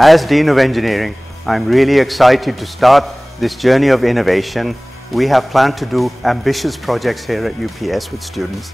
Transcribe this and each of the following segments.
As Dean of Engineering, I'm really excited to start this journey of innovation. We have planned to do ambitious projects here at UPES with students.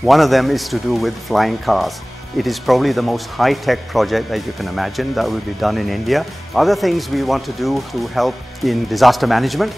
One of them is to do with flying cars. It is probably the most high-tech project that you can imagine that will be done in India. Other things we want to do to help in disaster management,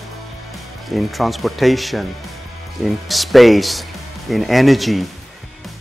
in transportation, in space, in energy.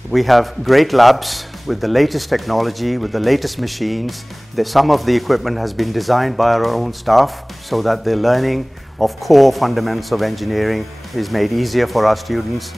We have great labs with the latest technology, with the latest machines. The, some of the equipment has been designed by our own staff so that the learning of core fundamentals of engineering is made easier for our students.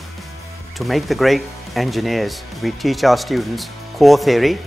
To make the great engineers, we teach our students core theory,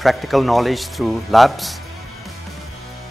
practical knowledge through labs,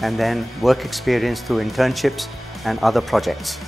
and then work experience through internships and other projects.